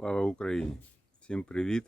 Слава Україні! Всім привіт!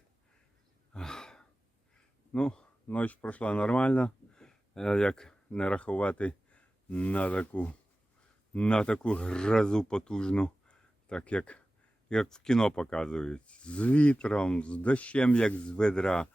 Ну, ніч пройшла нормально, е, як не рахувати на таку, на таку грозу потужну, так як, як в кіно показують. З вітром, з дощем, як з ведра,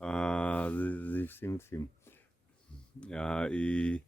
а, зі всім всім. А, і,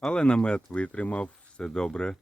але намет витримав, все добре.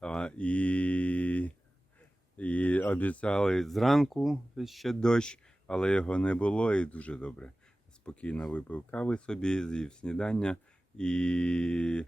А, і і обіцяли зранку ще дощ, але його не було і дуже добре. Спокійно випив кави собі, з'їв снідання і,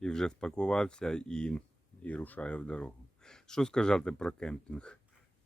і вже спакувався і, і рушаю в дорогу. Що сказати про кемпінг?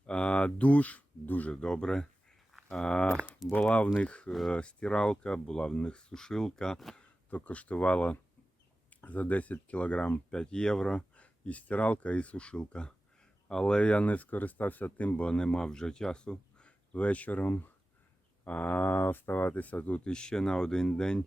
А, душ дуже добре. А, була в них е, стиралка, була в них сушилка, то коштувала за 10 кг 5 євро. І стиралка, і сушилка. Але я не скористався тим, бо не мав вже часу вечором. А оставатися тут іще на один день,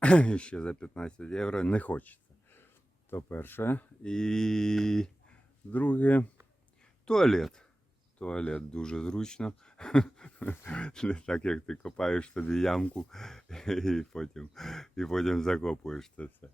ще за 15 євро не хочеться. То перше. І друге туалет. Туалет дуже зручно. Не так як ти копаєш собі ямку і потім, і потім закопуєш це все.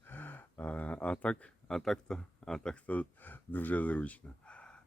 А, а так, а так то, а так то дуже зручно.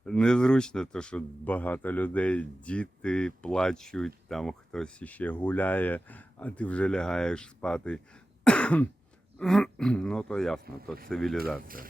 Незручно, то що багато людей, діти плачуть, там хтось ще гуляє, а ти вже лягаєш спати. ну то ясно, то цивілізація.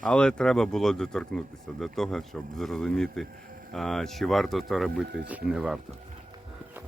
Але треба було доторкнутися до того, щоб зрозуміти, а, чи варто то робити, чи не варто.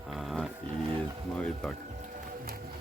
А, і, ну і так.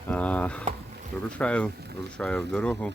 А, рушаю, рушаю в дорогу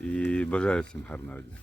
і бажаю всім гарного дня.